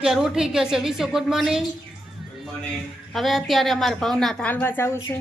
અત્યારે ઉઠી ગયો છે. વિશુ ગુડ મોર્નિંગ હવે અત્યારે અમારે ભવનાથ હાલવા જવું છે.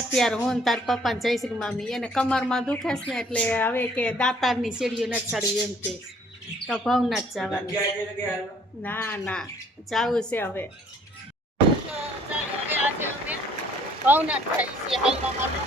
અત્યારે હું તાર પપ્પા ને જયશ્રી મામી. એને કમરમાં દુખે છે ને એટલે હવે કે દાતારની સીડીઓ નથી ચડવી એમ કે. તો ભવનાથ જવાનું. ના ના. જવું છે હવે. ભવનાથ છે હાલવા માટે.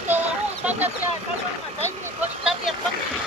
તો હું પગથિયા કમરમાં જઈને થોડી તબિયત બગડી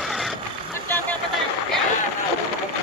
એટલે અમે બધા હા,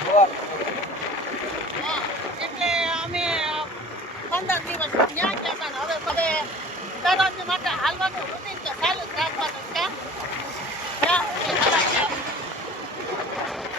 એટલે અમે પંદર દિવસ ત્યાં ગયા હતા હવે બધે દરરોજ માટે હાલવાનું રૂટીન તો ચાલુ જ રાખવાનું છે જ્યાં સુધી હલાય ત્યાં.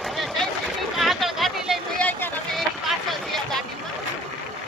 હવે જયશ્રીજીમાં આગળ ગાડી લઈને વહી આવ્યા ને હવે એની પાછળ છીએ ગાડીમાં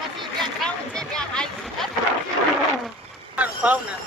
પછી જ્યાં ખાવું છે ત્યાં હાલશું, હા? મારું ભાવના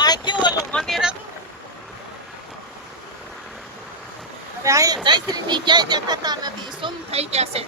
આ કેવું ઓલું મંદિર હતું હવે અહીંયા જયશ્રીની ક્યાંય દેખાતા નથી. સુમ થઈ ગયા છે.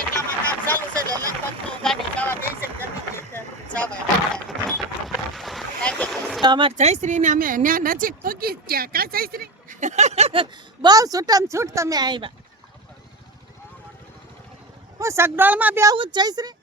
એટલામાં કામ ચાલુ છે અમે ત્યાં નજીક પૂકી ક્યાં કા જયશ્રી? બહુ છૂટમ છૂટ તમે આવ્યા હું સગડોળમાં બે આવું જયશ્રી?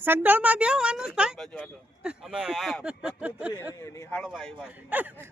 સગડોળમાં બે આવવાનું ભાઈ પ્રકૃતિ નિહાળવા આવ્યા છીએ.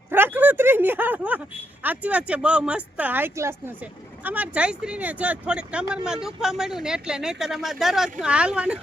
પ્રકૃતિ નિહાળવા. સાચી વાત છે બહુ મસ્ત હાઈ ક્લાસનું છે. અમાર જયશ્રી ને જો થોડીક કમરમાં દુખવા મળ્યું ને એટલે નહીતર અમારે દરરોજનું હાલવાનું.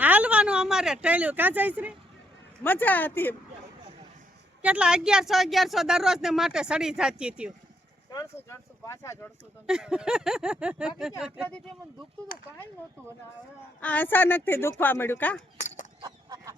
હાલવાનું અમારે ટળ્યું કા જયશ્રી? મજા હતી. કેટલા અગિયારસો અગિયારસો દરરોજ ને માટે સડી જાતી હતી. અચાનકથી દુખવા મળ્યું કા?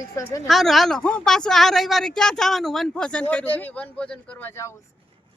સારું હાલો. હું પાછું આ રવિવારે ક્યાં જવાનું? વન ભોજન કર્યું વનભોજન કરવા જાવું.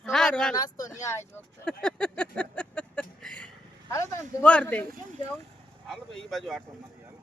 હાલો. નાસ્તો હાલો તમે બોર હાલો તો ઈ બાજુ આટો મારી હાલો.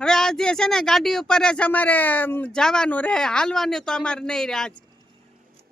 હવે આજે છે ને ગાડી ઉપર જ અમારે જવાનું રહે. હાલવાનું તો અમારે નહીં રહે આજ.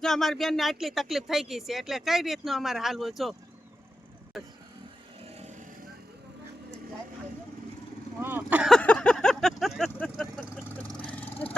જો અમારી બેનને આટલી તકલીફ થઈ ગઈ છે એટલે કઈ રીતનું અમારે હાલવું જો.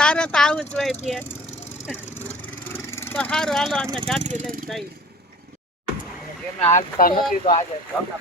તારે તો આવું જ હોય બે તો સારું હાલો અમે ગાડી લઈને જઈએ.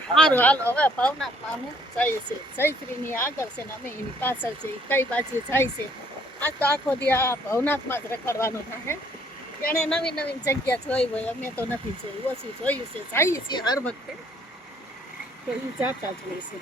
સારું હાલો હવે ભવનાથમાં અમે જઈએ છીએ. જયશ્રીની આગળ છે ને અમે એની પાછળ છે કઈ બાજુ જાય છે. તો આખો દી આ ભવનાથમાં જ રખડવાનું થાય તેણે નવી નવી જગ્યા જોઈ હોય અમે તો નથી જોયું ઓછું જોયું છે જઈએ છીએ હર વખતે. તો એ જાતા છે.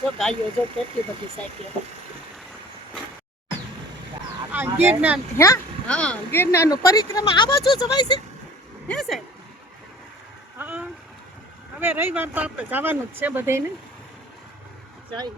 જો ગાયો જો કેટલી બધી સાયકલ આ ગિરનાર, હા? હા, ગિરનારનું પરિક્રમા આ બાજુ જવાય છે. હે છે? હા, હવે રવિવાર તો આપણે જવાનું જ છે બધાને જાય.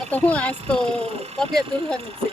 આ તો હું આજ તો તબિયત દુલ્હન છે.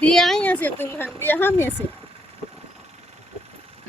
દિયા અહીંયા છે દુલ્હન, દિયા સામે છે.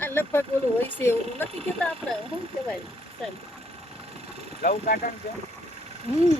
આ લગભગ ઓલું હોય છે એવું. નથી કહેતા આપણે? શું કહેવાય? સાહેબ. લવ કાટન છે? હમ.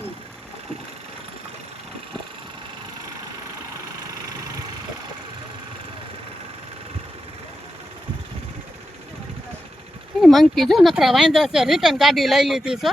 મંકી જો નકરા વાંદરા છે. રિટર્ન ગાડી લઈ લીધી છો.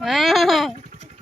હા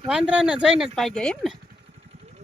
વાંદરાને જઈને જ પાઈ ગયા એમ ને?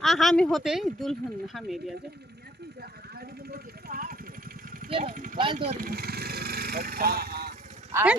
આ હામી હોતે દુલ્હન હામી રહ્યા છે. કેમ?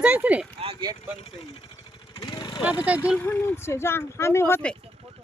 જાય છે આ ગેટ બંધ છે આ બધા દુલ્હન જ છે. જો આ હોતે.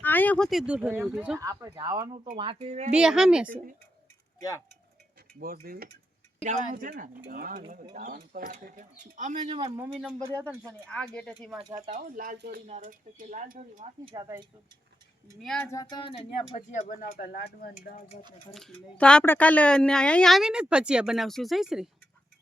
અહીંયા હોતી દુલ્હન ઊભી જો. આપણે જવાનું તો વાંચી રે બે હામે છે. ક્યાં? બોસ દેવી જવાનું છે ને? જવાનું તો વાંચી છે અમે જો મારા મમ્મી નંબર હતા ને આ ગેટેથી માં જતા હો લાલચોરી ના રસ્તે કે લાલચોરી માંથી જતા ન્યા જતા ને ન્યા ભજીયા બનાવતા લાડવા ને દાળ ભાત ને ઘરેથી લઈ તો આપણે કાલે અહીંયા આવીને જ ભજીયા બનાવશું જયશ્રી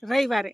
રવિવારે.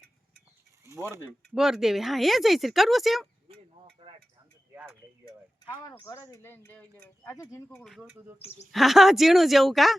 બોરદેવ. બોરદેવી હા એ જયશ્રી કરવું છે એમ? ખાવાનું ઘરેથી લઈને લેવી લેવાય આજે જીનકુકડું દોડતું દોડતું હા ઝીણું જેવું કા?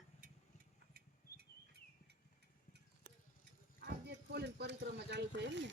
ખોલીને પરિક્રમા ચાલુ થઈ એમ ને.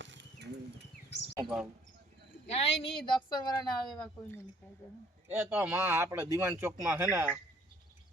ભાવ? કાંઈ નહીં દક્ષર વાળા ના આવે એવા કોઈ નહીં થાય એ તો માં આપણે દીવાન ચોકમાં છે ને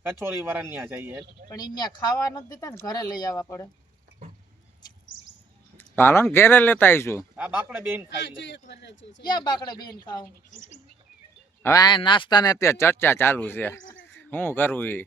કચોરી વાળા ન્યા જઈએ. પણ અહીંયા ખાવા ન દેતા ને ઘરે લઈ આવવા પડે. કારણ ઘેરે લેતા આવીશું. આ બાકડે બેન ખાઈ. ક્યાં બાકડે બેન ખાવ? હવે આ નાસ્તા ને અત્યારે ચર્ચા ચાલુ છે. શું કરવું એ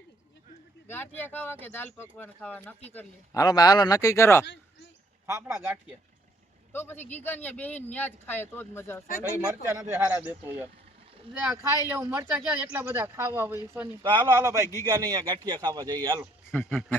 ગાંઠિયા ખાવા કે દાલ પકવાન ખાવા? નક્કી કરી લે. હાલો હાલો નક્કી કરો. ફાફડા ગાંઠિયા. તો પછી ગીગાનિયા બેહીન ન્યા જ ખાય તો જ મજા આવશે કઈ મરચા નથી હારા દેતો યાર. લે આ ખાઈ લેવું. મરચા ક્યાં એટલા બધા ખાવા હોય સોની? તો હાલો હાલો ભાઈ ગીગા ને અહીંયા ગાંઠિયા ખાવા જઈએ. હાલો.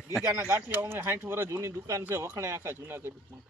ગીગાના ગાંઠિયા અમે 60 વર્ષ જૂની દુકાન છે વખણે આખા જુનાગઢમાં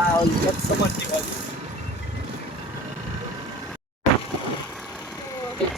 આ ઓલી એક સમાજની બાજુ.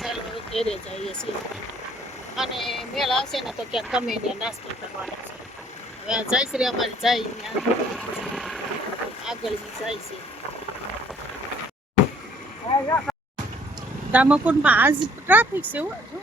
ચાલો હવે જઈએ છીએ. અને મેળ આવશે ને તો ક્યાંક ગમે ત્યાં નાસ્તો કરવાનો છે. હવે આ જયશ્રી અમારે જાય આગળ જાય છે. દામોકુંડમાં આજ ટ્રાફિક છે એવું જો.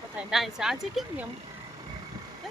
બધાય નાય છે. આજે કેમ એમ?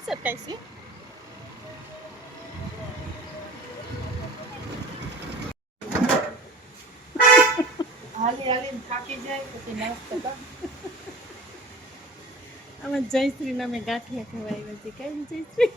સર કઈ છે? હાલી હાલી થાકી જાય, પછી નાસ્તો કર અમે જયશ્રી નામે ગાંઠિયા ખવાય છે. કેમ જયશ્રી?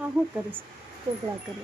આ શું કરીશ? ચોપડા કરે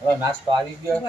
હવે નાસ્તો આવી ગયો.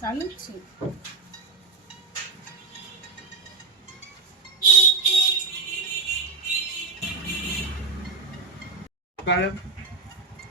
ચાલુ જ છે.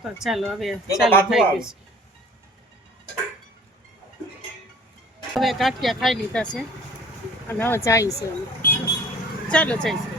તો ચાલો હવે તો ચાલુ બાજુ થઈ આવે. ગયું છે. હવે ગાંઠિયા ખાઈ લીધા છે. અને હવે જાય છે ચાલો જાય છે.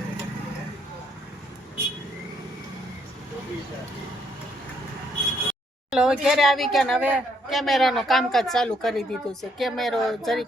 હવે ઘેરે આવી ગયા ને હવે કેમેરાનું કામકાજ ચાલુ કરી દીધું છે. કેમેરો જરી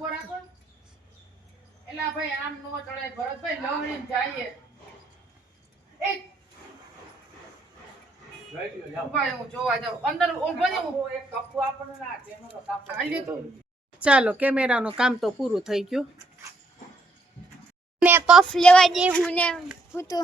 એલા ભાઈ આમ નો ચડાય. ભરતભાઈ લવણીને જાઈએ. એ! ઊભા હું જોવા જાઉં અંદર ઊભા રહો. હાલી તો. ચાલો, કેમેરાનું કામ તો પૂરું થઈ ગયું. મેં પફ લેવા દે હું ને હું તો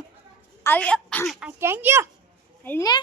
આવ્યો. આ ક્યાં ગયો? હાલ ને.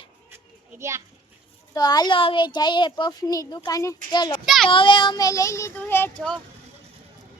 તો હાલો, હવે જઈએ પફની દુકાને. ચલો, તો હવે અમે લઈ લીધું છે, જો.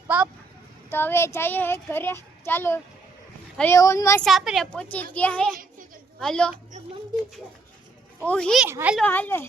પફ તો હવે જઈએ હે ઘરે. ચાલો, હવે ઓનમાં સાપરે પહોંચી ગયા હે. હાલો. ઓહી, હાલો હાલો.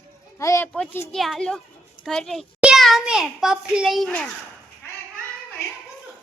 હવે પહોંચી ગયા, હાલો, ઘરે. અમે પફ લઈને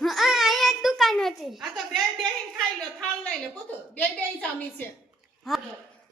હા અહીંયા દુકાન હતી. આ તો બે બેહીન ખાઈ લો થાળ લઈ લે પુતું બે બે જામી છે.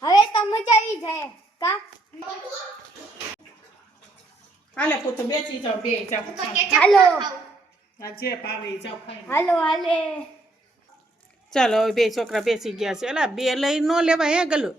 હવે તો મજા આવી જાય કા? હાલે પુતું બેસી જાઓ બે હાલો. જે ભાવે જાઓ હાલો હાલે. ચાલો હવે બે છોકરા બેસી ગયા છે. એલા બે લઈ ન લેવાય હે ગલું?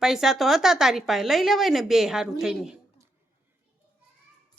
પૈસા તો હતા તારી પાસે. લઈ લેવાય ને બે સારું થઈને.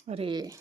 અરે